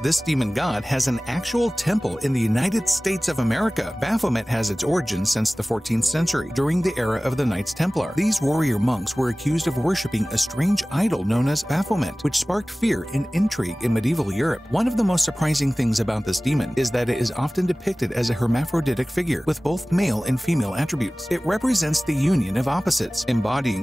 This demon god has an actual temple in the United States of America. Baphomet has its origins since the 14th century, during the era of the Knights Templar. These warrior monks were accused of worshipping a strange idol known as Baphomet, which sparked fear and intrigue in medieval Europe. One of the most surprising things about this demon is that it is often depicted as a hermaphroditic figure with both male and female attributes. It represents the union of opposites, embodying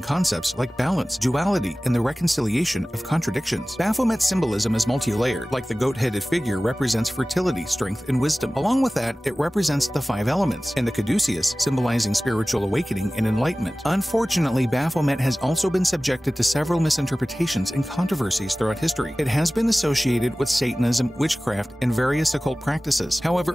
concepts like balance, duality, and the reconciliation of contradictions. Baphomet's symbolism is multi-layered, like the goat-headed figure represents fertility, strength, and wisdom. Along with that, it represents the five elements, and the caduceus, symbolizing spiritual awakening and enlightenment. Unfortunately, Baphomet has also been subjected to several misinterpretations and controversies throughout history. It has been associated with Satanism, witchcraft, and various occult practices. However,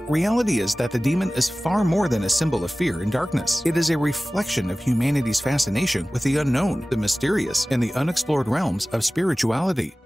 reality is that the demon is far more than a symbol of fear and darkness. It is a reflection of humanity's fascination with the unknown, the mysterious, and the unexplored realms of spirituality.